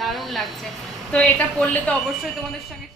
দারুণ লাগছে। তো এটা পড়লে তো অবশ্যই তোমাদের সঙ্গে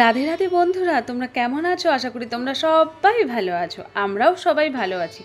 রাধে রাধে বন্ধুরা, তোমরা কেমন আছো? আশা করি তোমরা সবাই ভালো আছো। আমরাও সবাই ভালো আছি।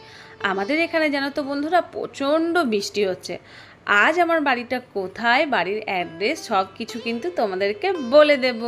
আমাদের এখানে জানো তো বন্ধুরা, প্রচণ্ড বৃষ্টি হচ্ছে। আজ আমার বাড়িটা কোথায়, বাড়ির অ্যাড্রেস সব কিছু কিন্তু তোমাদেরকে বলে দেব।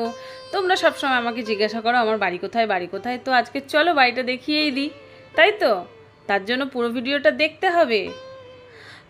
তোমরা সবসময় আমাকে জিজ্ঞাসা করো, আমার বাড়ি কোথায় বাড়ি কোথায়? তো আজকে চলো বাড়িটা দেখিয়েই দিই। তাই তো? তার জন্য পুরো ভিডিওটা দেখতে হবে।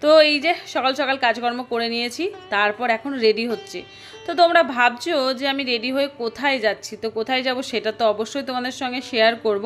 তো এই যে সকাল সকাল কাজকর্ম করে নিয়েছি, তারপর এখন রেডি হচ্ছে। তো তোমরা ভাবছ যে আমি রেডি হয়ে কোথায় যাচ্ছি? তো কোথায় যাব সেটা তো অবশ্যই তোমাদের সঙ্গে শেয়ার করব।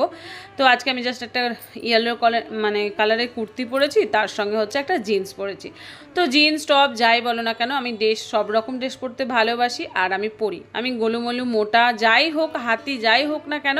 তো আজকে আমি জাস্ট একটা ইয়েলো কালার মানে কালারের কুর্তি পরেছি, তার সঙ্গে হচ্ছে একটা জিন্স পরেছি। তো জিন্স টপ যাই বলো না কেন, আমি ড্রেস সব রকম ড্রেস পরতে ভালোবাসি আর আমি পরি। আমি গোলুমলু মোটা যাই হোক, হাতি যাই হোক না কেন,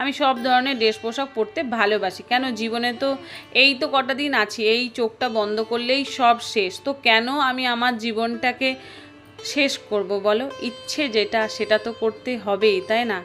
আমি সব ধরনের ড্রেস পোশাক পরতে ভালোবাসি। কেন জীবনে তো এই তো কটা দিন আছি, এই চোখটা বন্ধ করলেই সব শেষ। তো কেন আমি আমার জীবনটাকে শেষ করব বলো? ইচ্ছে যেটা, সেটা তো করতে হবেই, তাই না?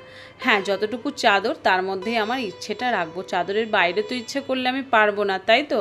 হ্যাঁ যতটুকু চাদর, তার মধ্যেই আমার ইচ্ছেটা রাখব। চাদরের বাইরে তো ইচ্ছে করলে আমি পারব না, তাই তো?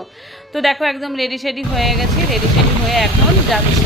তো দেখো, একদম রেডি সেডি হয়ে গেছে রেডি সেডি হয়ে এখন যাচ্ছি।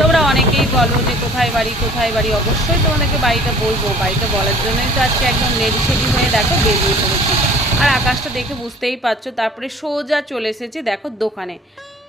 তোমরা অনেকেই বলো যে কোথায় বাড়ি কোথায় বাড়ি? অবশ্যই তোমাদেরকে বাড়িটা বলব। বাড়িটা বলার জন্যই তো আজকে একদম রেডি সেডি হয়ে দেখো বেরিয়ে পড়েছি। আর আকাশটা দেখে বুঝতেই পারছ, তারপরে সোজা চলে এসেছি, দেখো দোকানে।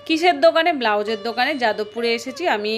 কিসের দোকানে? ব্লাউজের দোকানে, যাদবপুরে এসেছি। আমি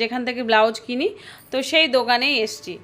যেখান থেকে ব্লাউজ কিনি, তো সেই দোকানেই এসছি।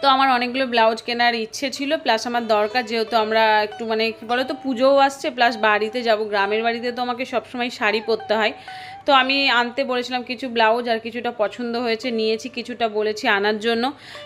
তো আমার অনেকগুলো ব্লাউজ কেনার ইচ্ছে ছিল, প্লাস আমার দরকার যেহেতু আমরা একটু মানে কী বলো তো পুজোও আসছে, প্লাস বাড়িতে যাব, গ্রামের বাড়িতে তো আমাকে সবসময় শাড়ি পরতে হয়। তো আমি আনতে বলেছিলাম কিছু ব্লাউজ, আর কিছুটা পছন্দ হয়েছে, নিয়েছি, কিছুটা বলেছি আনার জন্য।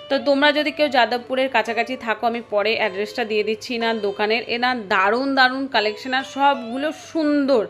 তো তোমরা যদি কেউ যাদবপুরের কাছাকাছি থাকো, আমি পরে অ্যাড্রেসটা দিয়ে দিচ্ছি। না দোকানের, এনার দারুণ দারুণ কালেকশন আর সবগুলো সুন্দর।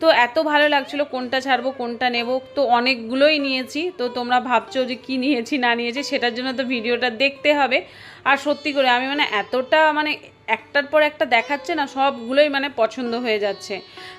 তো এত ভালো লাগছিল কোনটা ছাড়বো, কোনটা নেব, তো অনেকগুলোই নিয়েছি। তো তোমরা ভাবছ যে কি নিয়েছি, না নিয়েছি, সেটার জন্য তো ভিডিওটা দেখতে হবে। আর সত্যি করে আমি মানে এতটা মানে একটার পর একটা দেখাচ্ছে না, সবগুলোই মানে পছন্দ হয়ে যাচ্ছে।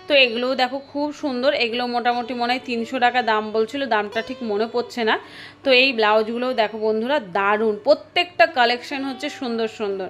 তো এগুলোও দেখো খুব সুন্দর, এগুলো মোটামুটি মনে হয় তিনশো টাকা দাম বলছিল, দামটা ঠিক মনে পড়ছে না। তো এই ব্লাউজগুলোও দেখো বন্ধুরা, দারুণ, প্রত্যেকটা কালেকশন হচ্ছে সুন্দর সুন্দর।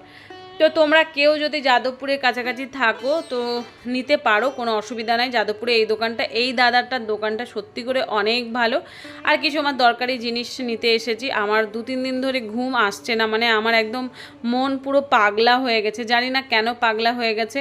তো তোমরা কেউ যদি যাদবপুরের কাছাকাছি থাকো, তো নিতে পারো, কোনো অসুবিধা নাই। যাদবপুরে এই দোকানটা, এই দাদাটার দোকানটা সত্যি করে অনেক ভালো। আর কিছু আমার দরকারি জিনিস নিতে এসেছি। আমার দু তিন দিন ধরে ঘুম আসছে না মানে আমার একদম মন পুরো পাগলা হয়ে গেছে। জানি না কেন পাগলা হয়ে গেছে।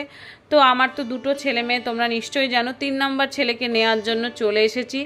তো আমার তো দুটো ছেলে মেয়ে, তোমরা নিশ্চয়ই জানো। তিন নম্বর ছেলেকে নেওয়ার জন্য চলে এসেছি।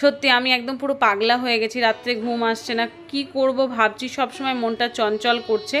সত্যি আমি একদম পুরো পাগলা হয়ে গেছি। রাত্রে ঘুম আসছে না। কি করব ভাবছি, সবসময় মনটা চঞ্চল করছে।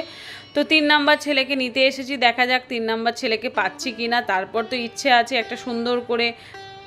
তো তিন নাম্বার ছেলেকে নিতে এসেছি, দেখা যাক তিন নাম্বার ছেলেকে পাচ্ছি কি না তারপর তো ইচ্ছে আছে একটা সুন্দর করে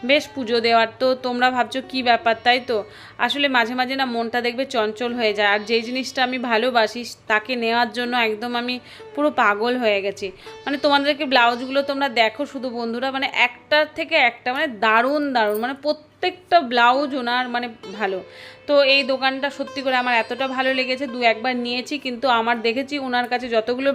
বেশ পুজো দেওয়ার। তো তোমরা ভাবছ কি ব্যাপার, তাই তো? আসলে মাঝে মাঝে না মনটা দেখবে চঞ্চল হয়ে যায়, আর যেই জিনিসটা আমি ভালোবাসি তাকে নেওয়ার জন্য একদম আমি পুরো পাগল হয়ে গেছি। মানে তোমাদেরকে ব্লাউজগুলো তোমরা দেখো শুধু বন্ধুরা মানে একটার থেকে একটা মানে দারুণ দারুণ মানে প্রত্যেকটা ব্লাউজ ওনার মানে ভালো। তো এই দোকানটা সত্যি করে আমার এতটা ভালো লেগেছে, দু একবার নিয়েছি কিন্তু আমার দেখেছি ওনার কাছে যতগুলো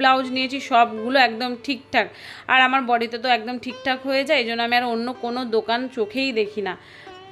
ব্লাউজ নিয়েছি সবগুলো একদম ঠিকঠাক। আর আমার বডিতে তো একদম ঠিকঠাক হয়ে যায়, এই জন্য আমি আর অন্য কোনো দোকান চোখেই দেখি না।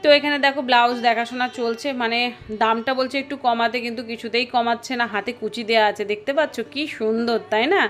তো এখানে দেখো ব্লাউজ দেখাশোনা চলছে মানে দামটা বলছে একটু কমাতে কিন্তু কিছুতেই কমাচ্ছে না, হাতে কুচি দেওয়া আছে, দেখতে পাচ্ছ কি সুন্দর, তাই না?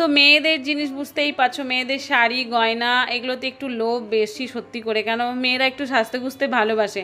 তো মেয়েদের জিনিস বুঝতেই পারছ, মেয়েদের শাড়ি, গয়না, এগুলোতে একটু লোভ বেশি সত্যি করে, কেন মেয়েরা একটু সাজতে গুজতে ভালোবাসে।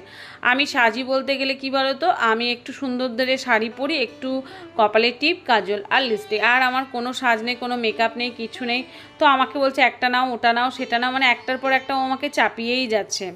আমি সাজি বলতে গেলে কি বলো তো আমি একটু সুন্দর ধরে শাড়ি পরি, একটু কপালে টিপ, কাজল আর লিপস্টিক, আর আমার কোনো সাজ নেই, কোনো মেকআপ নেই, কিছু নেই। তো আমাকে বলছে, একটা নাও, ওটা নাও, সেটা নাও। মানে একটার পর একটা আমাকে চাপিয়েই যাচ্ছে।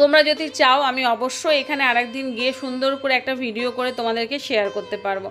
তোমরা যদি চাও, আমি অবশ্যই এখানে আরেকদিন গিয়ে সুন্দর করে একটা ভিডিও করে তোমাদেরকে শেয়ার করতে পারব।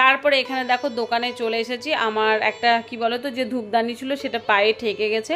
তারপরে এখানে দেখো দোকানে চলে এসেছি। আমার একটা, কি বলো তো যে ধূপদানি ছিল সেটা পায়ে ঠেকে গেছে।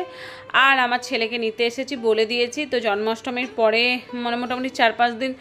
আর আমার ছেলেকে নিতে এসেছি বলে দিয়েছি। তো জন্মাষ্টমীর পরে মানে মোটামুটি চার পাঁচ দিন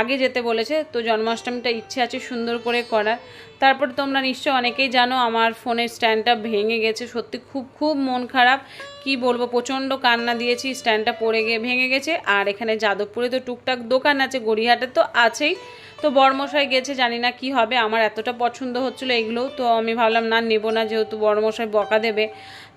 আগে যেতে বলেছে। তো জন্মাষ্টমীটা ইচ্ছে আছে সুন্দর করে করার। তারপর তোমরা নিশ্চয় অনেকেই জানো, আমার ফোনের স্ট্যান্ডটা ভেঙে গেছে। সত্যি খুব খুব মন খারাপ। কি বলব, প্রচণ্ড কান্না দিয়েছি, স্ট্যান্ডটা পড়ে গিয়ে ভেঙে গেছে। আর এখানে যাদবপুরে তো টুকটাক দোকান আছে, গড়িয়াহাটে তো আছেই। তো বড়মশাই গেছে, জানি না কি হবে, আমার এতটা পছন্দ হচ্ছিল এগুলো, তো আমি ভাবলাম না, নেব না, যেহেতু বড়মশাই বকা দেবে।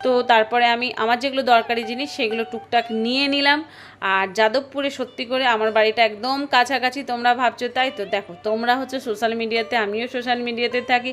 তো তারপরে আমি আমার যেগুলো দরকারি জিনিস, সেগুলো টুকটাক নিয়ে নিলাম। আর যাদবপুরে সত্যি করে আমার বাড়িটা একদম কাছাকাছি, তোমরা ভাবছ তাই তো? দেখো, তোমরা হচ্ছে সোশ্যাল মিডিয়াতে আমিও সোশ্যাল মিডিয়াতে থাকি।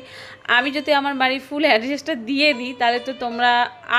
আমি যদি আমার বাড়ির ফুল অ্যাড্রেসটা দিয়ে দিই, তাহলে তো তোমরা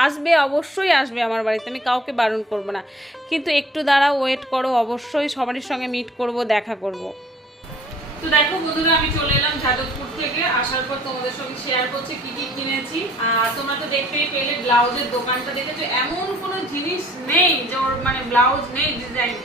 আসবে, অবশ্যই আসবে আমার বাড়িতে, আমি কাউকে বারণ করব না। কিন্তু একটু দাঁড়াও ওয়েট করো, অবশ্যই সবারই সঙ্গে মিট করব, দেখা করব। তো দেখো বন্ধুরা, আমি চলে এলাম যাদবপুর থেকে। আসার পর তোমাদের সঙ্গে শেয়ার করছি কি কি কিনেছি। আর তোমরা তো দেখতেই পেলে ব্লাউজের দোকানটা দেখেছ। এমন কোনো জিনিস নেই যে ওর মানে ব্লাউজ নেই ডিজাইন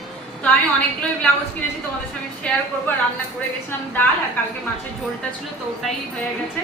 তো আমি অনেকগুলোই ব্লাউজ কিনেছি, তোমাদের সঙ্গে শেয়ার করব। রান্না করে গেছিলাম ডাল, আর কালকে মাছের ঝোলটা ছিল, তো ওটাই হয়ে গেছে।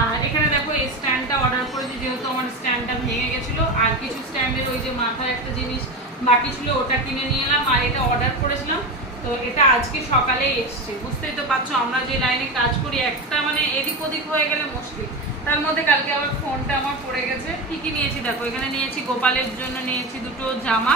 আর এখানে দেখো এই স্ট্যান্ডটা অর্ডার করেছি, যেহেতু আমার স্ট্যান্ডটা ভেঙে গেছিল। আর কিছু স্ট্যান্ডের ওই যে মাথার একটা জিনিস বাকি ছিল, ওটা কিনে নিয়ে এলাম। আর এটা অর্ডার করেছিলাম তো এটা আজকে সকালে এসছে। বুঝতেই তো পারছ, আমরা যে লাইনে কাজ করি, একটা মানে এদিক ওদিক হয়ে গেলে মুশকিল। তার মধ্যে কালকে আবার ফোনটা আমার পড়ে গেছে। কি কি নিয়েছি দেখো, এখানে নিয়েছি গোপালের জন্য নিয়েছি দুটো জামা।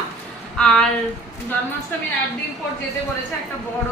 আর জন্মাষ্টমীর একদিন পর যেতে বলেছে, একটা বড়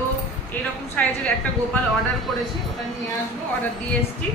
এরকম সাইজের একটা গোপাল অর্ডার করেছি। ওটা নিয়ে আসব অর্ডার দিয়ে এসছি।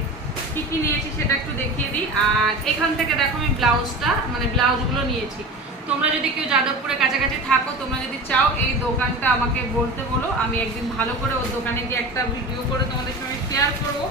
কী কী নিয়েছি সেটা একটু দেখিয়ে দিই। আর এখান থেকে দেখো আমি ব্লাউজটা মানে ব্লাউজগুলো নিয়েছি। তোমরা যদি কেউ যাদবপুরে কাছাকাছি থাকো, তোমরা যদি চাও, এই দোকানটা আমাকে বলতে বলো। আমি একদিন ভালো করে ওর দোকানে গিয়ে একটা ভিডিও করে তোমাদের সঙ্গে শেয়ার করব।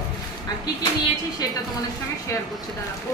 আর কি কি নিয়েছি সেটা তোমাদের সঙ্গে শেয়ার করছি। দাঁড়া, ও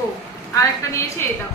আর একটা নিয়েছি এটা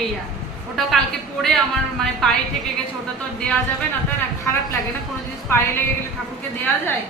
এই আর ওটাও কালকে পরে আমার মানে পায়ে থেকে গেছে, ওটা তো দেওয়া যাবে না তাই না খারাপ লাগে না, কোনো জিনিস পায়ে লেগে গেলে ঠাকুরকে দেওয়া যায়।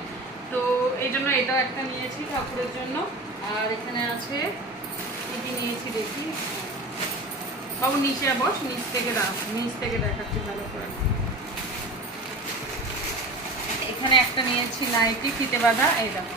তো এই জন্য এটাও একটা নিয়েছি ঠাকুরের জন্য। আর এখানে আছে, কি কি নিয়েছি দেখি? সব নিচে বস, নিচ থেকে নিচ থেকে দেখাচ্ছি ভালো করে। এখানে একটা নিয়েছি নাইটি, ফিতে বাঁধা, এই দেখো।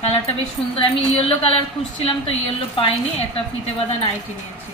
কালারটা বেশ সুন্দর। আমি ইয়েলো কালার খুঁজছিলাম তো ইয়েলো পাইনি, একটা ফিতে বাঁধা নাইটি নিয়েছি।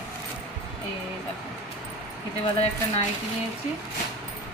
এই দেখো, ফিতে বাঁধার একটা নাইটি নিয়েছি।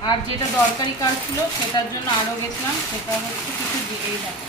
আর যেটা দরকারি কাজ ছিল, সেটার জন্য আরও গেছিলাম, সেটা হচ্ছে কিছু এই দেখো।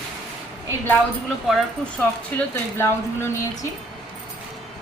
এই ব্লাউজগুলো পরার খুব শখ ছিল, তো এই ব্লাউজগুলো নিয়েছি।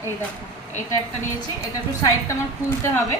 এই দেখো, এটা একটা নিয়েছি, এটা একটু সাইডটা আমার খুলতে হবে।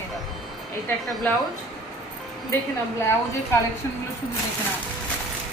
এই দেখো, এটা একটা ব্লাউজ দেখে নাও ব্লাউজের কালেকশনগুলো শুধু দেখে নাও।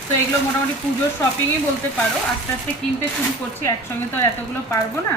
তো এগুলো মোটামুটি পুজোর শপিংই বলতে পারো, আস্তে আস্তে কিনতে শুরু করছি, একসঙ্গে তো এতগুলো পারব না।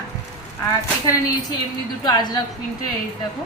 আর এখানে নিয়েছি এমনি দুটো আজরাক প্রিন্টে এই দেখো,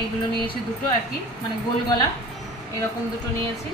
এইগুলো নিয়েছি দুটো একই মানে গোল গলা, এরকম দুটো নিয়েছি।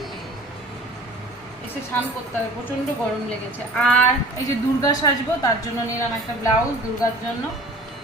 এসে স্নান করতে হবে, প্রচণ্ড গরম লেগেছে। আর এই যে দুর্গা সাজবো, তার জন্য নিলাম একটা ব্লাউজ দুর্গার জন্য।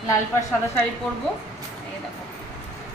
লাল পাড় সাদা শাড়ি পরবো। এই দেখো।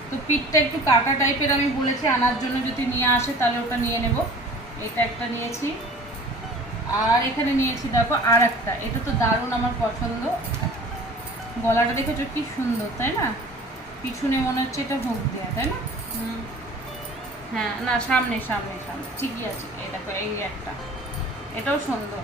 তো পিঠটা একটু কাটা টাইপের আমি বলেছি, আনার জন্য যদি নিয়ে আসে তাহলে ওটা নিয়ে নেব। এটা একটা নিয়েছি। আর এখানে নিয়েছি দেখো আর একটা এটা তো দারুণ আমার পছন্দ। গলাটা দেখেছ কি সুন্দর, তাই না? পিছনে মনে হচ্ছে এটা হুক দেয়া, তাই না? হুম। হ্যাঁ না, সামনে সামনে সামনে। ঠিকই আছে, এই দেখো, এই একটা। এটাও সুন্দর।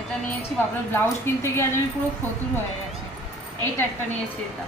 এটা নিয়েছি, বাপরে, ব্লাউজ কিনতে গিয়ে আজ আমি পুরো ফতুর হয়ে গেছে। এইটা একটা নিয়েছি এটা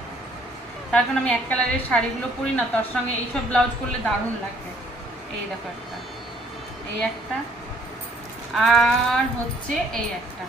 তার কারণ আমি এক কালারের শাড়িগুলো পরি না, তার সঙ্গে এইসব ব্লাউজ করলে দারুণ লাগবে এই দেখো একটা। এই একটা। আর হচ্ছে এই একটা।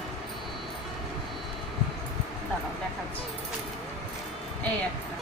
দাঁড়াও, দেখাচ্ছি। এই একটা।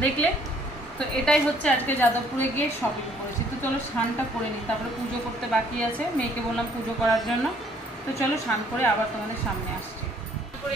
দেখলে? তো এটাই হচ্ছে আজকে যাদবপুরে গিয়ে শপিং করেছি। তো চলো স্নানটা করে নিই, তারপরে পুজো করতে বাকি আছে। মেয়েকে বললাম পুজো করার জন্য। তো চলো স্নান করে আবার তোমাদের সামনে আসছি।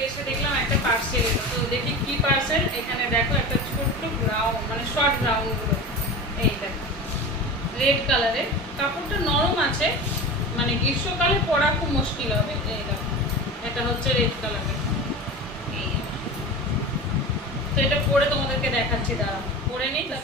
এসে দেখলাম একটা পার্সেল তো দেখি কি পার্সেল এখানে দেখো একটা ছোট্ট গ্রাউন্ড মানে শর্ট গ্রাউন্ডগুলো এই দেখো। রেড কালারের কাপড়টা নরম আছে। মানে গ্রীষ্মকালে পরা খুব মুশকিল হবে। এই দেখো। এটা হচ্ছে রেড কালারের তো এটা পরে তোমাদেরকে দেখাচ্ছি, দাঁড়াও।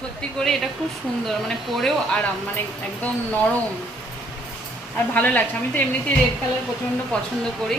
সত্যি করে এটা খুব সুন্দর মানে পরেও আরাম মানে একদম নরম। আর ভালো লাগছে, আমি তো এমনিতেই রেড কালার প্রচণ্ড পছন্দ করি।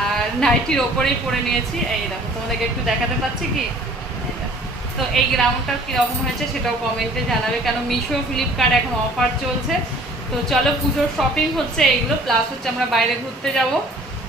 আর নাইটির ওপরেই পরে নিয়েছি। এই দেখো, তোমাদেরকে একটু দেখাতে পাচ্ছি কি? তো এই গ্রাউন্ডটা কীরকম হয়েছে সেটাও কমেন্টে জানাবে, কেন মিশো ফ্লিপকার্ট এখন অফার চলছে। তো চলো, পুজোর শপিং হচ্ছে এইগুলো প্লাস হচ্ছে আমরা বাইরে ঘুরতে যাব।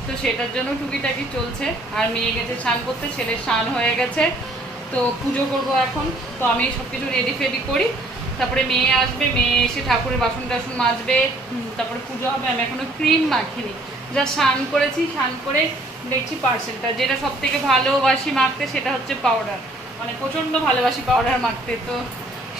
তো সেটার জন্য টুকিটাকি চলছে। আর মেয়ে গেছে স্নান করতে, ছেলের স্নান হয়ে গেছে। তো পুজো করব এখন। তো আমি সব কিছু রেডি ফেডি করি। তারপরে মেয়ে আসবে, মেয়ে এসে ঠাকুরের বাসন টাসন মাজবে। তারপরে পুজো হবে। আমি এখনও ক্রিম মাখিনি। যা স্নান করেছি, স্নান করে দেখছি পার্সেলটা যেটা সব থেকে ভালোবাসি মাখতে সেটা হচ্ছে পাউডার মানে প্রচণ্ড ভালোবাসি পাউডার মাখতে। তো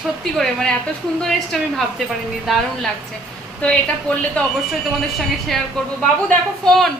সত্যি করে মানে এত সুন্দর এসছে আমি ভাবতে পারিনি। দারুণ লাগছে। তো এটা পড়লে তো অবশ্যই তোমাদের সঙ্গে শেয়ার করব। বাবু, দেখো ফোন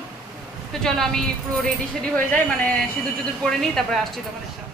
তো চলো, আমি পুরো রেডি সেডি হয়ে যাই। মানে সিঁদুর টুদুর পরে নিই, তারপরে আসছি তোমাদের সামনে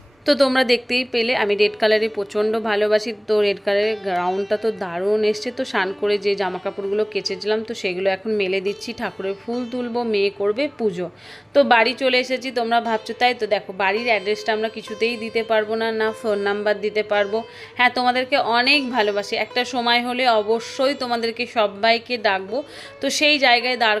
তো তোমরা দেখতেই পেলে, আমি রেড কালারে প্রচণ্ড ভালোবাসি। তো রেড কালারের গ্রাউন্ডটা তো দারুণ এসছে। তো স্নান করে যে জামা কাপড়গুলো কেচেছিলাম, তো সেগুলো এখন মেলে দিচ্ছি। ঠাকুরের ফুল তুলবো, মেয়ে করবে পুজো। তো বাড়ি চলে এসেছি, তোমরা ভাবছ, তাই তো দেখো, বাড়ির অ্যাড্রেসটা আমরা কিছুতেই দিতে পারব না না ফোন নাম্বার দিতে পারব। হ্যাঁ তোমাদেরকে অনেক ভালোবাসি। একটা সময় হলে অবশ্যই তোমাদেরকে সবাইকে ডাকবো। তো সেই জায়গায় দাঁড়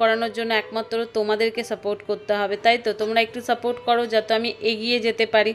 করানোর জন্য একমাত্র তোমাদেরকে সাপোর্ট করতে হবে, তাই তো? তোমরা একটু সাপোর্ট করো, যাতে আমি এগিয়ে যেতে পারি।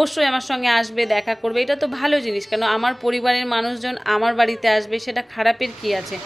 অবশ্যই আমার সঙ্গে আসবে দেখা করবে। এটা তো ভালো জিনিস কেন আমার পরিবারের মানুষজন আমার বাড়িতে আসবে সেটা খারাপের কি আছে?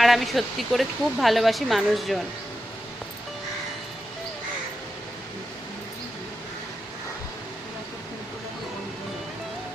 আর আমি সত্যি করে খুব ভালোবাসি মানুষজন।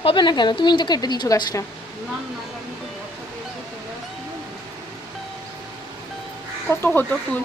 হবে না কেন? তুমি তো কেটে দিচ্ছ গাছটা কত হতো ফুল?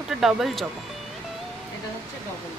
ওটা ডাবল জবা এটা হচ্ছে ডবল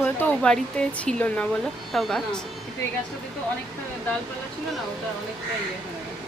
বলতো ও বাড়িতে ছিল না বলো তাও গাছ। কিন্তু এই গাছটাতে তো অনেকটা ডালপালা ছিল না ওটা অনেকটা ইয়ে হয়ে গেছে।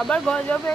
আবার গজাবে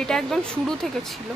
এটা একদম শুরু থেকে ছিল।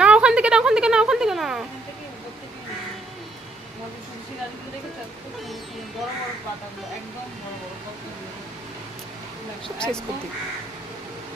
না ওখান থেকে না ওখান থেকে না ওখান থেকে না এখান থেকে উপর থেকে আমাদের তুলসী গাছগুলো দেখেছ কত সুন্দর, বড় বড় পাতাগুলো একদম বড় বড় কত সব শেষ করতে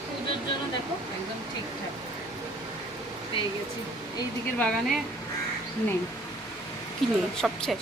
পুজোর জন্য দেখো একদম ঠিকঠাক। পেয়ে গেছি। এই দিকের বাগানে নেই। কি নেই? সব শেষ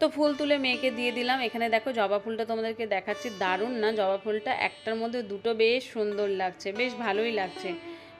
তো ফুল তুলে মেয়েকে দিয়ে দিলাম। এখানে দেখো জবা ফুলটা তোমাদেরকে দেখাচ্ছি। দারুণ না? জবা ফুলটা একটার মধ্যে দুটো বেশ সুন্দর লাগছে। বেশ ভালোই লাগছে।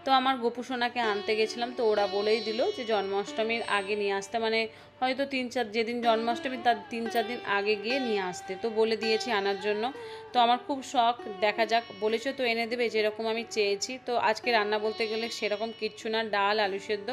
তো আমার গোপু সোনাকে আনতে গেছিলাম, তো ওরা বলেই দিল যে জন্মাষ্টমীর আগে নিয়ে আসতে মানে হয়তো তিন চার, যেদিন জন্মাষ্টমী তার তিন চার দিন আগে গিয়ে নিয়ে আসতে, তো বলে দিয়েছি আনার জন্য। তো আমার খুব শখ, দেখা যাক, বলেছ তো এনে দেবে, যেরকম আমি চেয়েছি। তো আজকে রান্না বলতে গেলে সেরকম কিচ্ছু না, ডাল, আলু সেদ্ধ।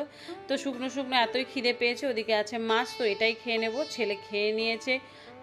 তো শুকনো শুকনো এতই খিদে পেয়েছে, ওদিকে আছে মাছ, তো এটাই খেয়ে নেব, ছেলে খেয়ে নিয়েছে।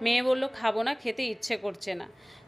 মেয়ে বলল, খাব না, খেতে ইচ্ছে করছে না।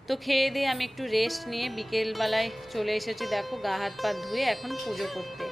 তো খেয়ে দিয়ে আমি একটু রেস্ট নিয়ে বিকেলবেলায় চলে এসেছি, দেখো, গা হাত পা ধুয়ে এখন পুজো করতে।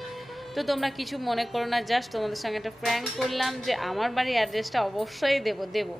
তো তোমরা কিছু মনে করো না জাস্ট তোমাদের সঙ্গে একটা প্র্যাঙ্ক করলাম যে, আমার বাড়ির অ্যাড্রেসটা অবশ্যই দেবো দেবো।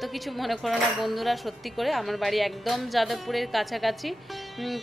তো কিছু মনে করো না, বন্ধুরা, সত্যি করে, আমার বাড়ি একদম যাদবপুরের কাছাকাছি।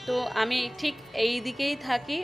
তো আমি ঠিক এই দিকেই থাকি।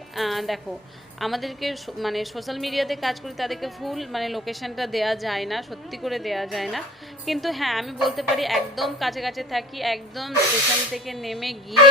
দেখো আমাদেরকে মানে সোশ্যাল মিডিয়াতে কাজ করি, তাদেরকে ফুল মানে লোকেশানটা দেয়া যায় না, সত্যি করে দেয়া যায় না। কিন্তু হ্যাঁ আমি বলতে পারি একদম কাছে কাছে থাকি, একদম স্টেশন থেকে নেমে গিয়ে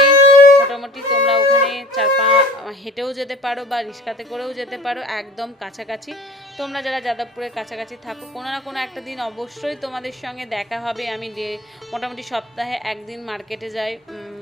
মোটামুটি তোমরা ওখানে চার পা, হেঁটেও যেতে পারো বা রিক্সাতে করেও যেতে পারো, একদম কাছাকাছি। তোমরা যারা যাদবপুরের কাছাকাছি থাকো, কোনো না কোনো একটা দিন অবশ্যই তোমাদের সঙ্গে দেখা হবে। আমি মোটামুটি সপ্তাহে একদিন মার্কেটে যাই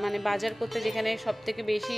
মানে বাজার করতে যেখানে সব থেকে বেশি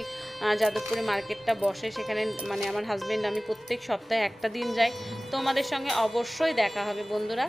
যাদবপুরে মার্কেটটা বসে, সেখানে মানে আমার হাজব্যান্ড আমি প্রত্যেক সপ্তাহে একটা দিন যাই। তোমাদের সঙ্গে অবশ্যই দেখা হবে বন্ধুরা।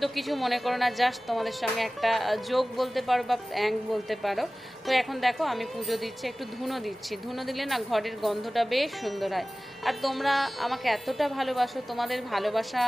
তো কিছু মনে করো না জাস্ট তোমাদের সঙ্গে একটা যোগ বলতে পারো বা অ্যাং বলতে পারো। তো এখন দেখো, আমি পুজো দিচ্ছি, একটু ধুনো দিচ্ছি। ধুনো দিলে না ঘরের গন্ধটা বেশ সুন্দর হয়। আর তোমরা আমাকে এতটা ভালোবাসো, তোমাদের ভালোবাসা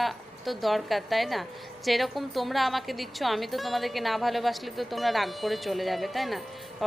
তো দরকার, তাই না? যেরকম তোমরা আমাকে দিচ্ছ, আমি তো তোমাদেরকে না ভালোবাসলে তো তোমরা রাগ করে চলে যাবে, তাই না?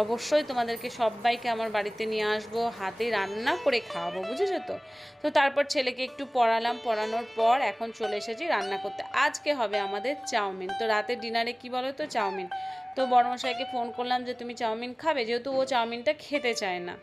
অবশ্যই তোমাদেরকে সবাইকে আমার বাড়িতে নিয়ে আসব, হাতে রান্না করে খাওয়াবো, বুঝেছ তো? তো তারপর ছেলেকে একটু পড়ালাম, পড়ানোর পর এখন চলে এসেছি রান্না করতে। আজকে হবে আমাদের চাউমিন। তো রাতের ডিনারে কি বলো তো? চাউমিন। তো বড়মশাইকে ফোন করলাম যে, তুমি চাউমিন খাবে? যেহেতু ও চাউমিনটা খেতে চায় না।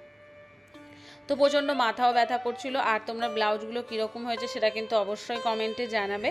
তো প্রচণ্ড মাথাও ব্যথা করছিল। আর তোমরা ব্লাউজগুলো কীরকম হয়েছে সেটা কিন্তু অবশ্যই কমেন্টে জানাবে।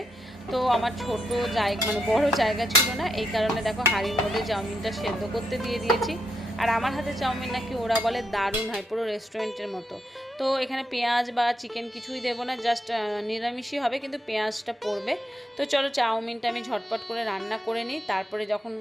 তো আমার ছোট জায়গা মানে বড় জায়গা ছিল না, এই কারণে দেখো হাঁড়ির মধ্যে চাউমিনটা সেদ্ধ করতে দিয়ে দিয়েছি। আর আমার হাতে চাউমিন নাকি ওরা বলে দারুণ হয়, পুরো রেস্টুরেন্টের মতো। তো এখানে পেঁয়াজ বা চিকেন কিছুই দেবো না জাস্ট নিরামিষই হবে, কিন্তু পেঁয়াজটা পড়বে। তো চলো চাউমিনটা আমি ঝটপট করে রান্না করে নিই। তারপরে যখন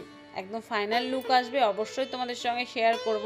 একদম ফাইনাল লুক আসবে, অবশ্যই তোমাদের সঙ্গে শেয়ার করব।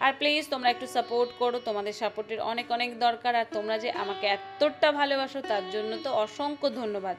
আর প্লিজ তোমরা একটু সাপোর্ট করো, তোমাদের সাপোর্টের অনেক অনেক দরকার। আর তোমরা যে আমাকে এতটা ভালোবাসো, তার জন্য তো অসংখ্য ধন্যবাদ।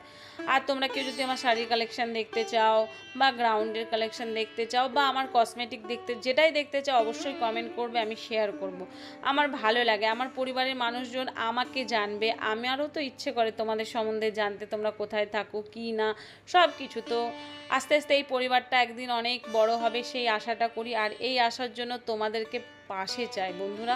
আর তোমরা কেউ যদি আমার শাড়ির কালেকশান দেখতে চাও, বা গ্রাউন্ডের কালেকশান দেখতে চাও, বা আমার কসমেটিক দেখতে, যেটাই দেখতে চাও, অবশ্যই কমেন্ট করবে, আমি শেয়ার করব। আমার ভালো লাগে, আমার পরিবারের মানুষজন আমাকে জানবে। আমারও তো ইচ্ছে করে তোমাদের সম্বন্ধে জানতে, তোমরা কোথায় থাকো, কি না সব কিছু তো আস্তে আস্তে এই পরিবারটা একদিন অনেক বড় হবে, সেই আশাটা করি। আর এই আশার জন্য তোমাদেরকে পাশে চাই বন্ধুরা,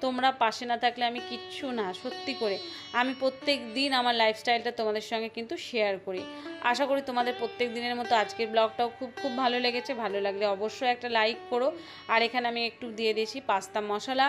তোমরা পাশে না থাকলে আমি কিচ্ছু না, সত্যি করে। আমি প্রত্যেক দিন আমার লাইফস্টাইলটা তোমাদের সঙ্গে কিন্তু শেয়ার করি। আশা করি তোমাদের প্রত্যেক দিনের মতো আজকের ব্লগটাও খুব খুব ভালো লেগেছে। ভালো লাগলে অবশ্যই একটা লাইক করো। আর এখানে আমি একটু দিয়ে দিয়েছি পাস্তা মশলা।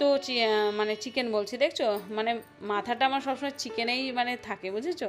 তো মানে চিকেন বলছি, দেখছ? মানে মাথাটা আমার সবসময় চিকেনেই মানে থাকে, বুঝেছ?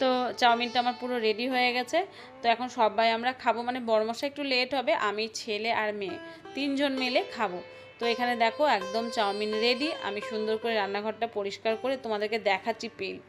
তো চাউমিনটা আমার পুরো রেডি হয়ে গেছে। তো এখন সবাই আমরা খাব মানে বড় মশা একটু লেট হবে, আমি ছেলে আর মেয়ে, তিনজন মিলে খাব। তো এখানে দেখো, একদম চাউমিন রেডি আমি সুন্দর করে রান্নাঘরটা পরিষ্কার করে তোমাদেরকে দেখাচ্ছি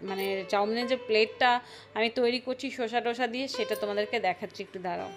মানে চাউমিনের যে প্লেটটা আমি তৈরি করছি শসা টসা দিয়ে, সেটা তোমাদেরকে দেখাচ্ছি, একটু দাঁড়াও।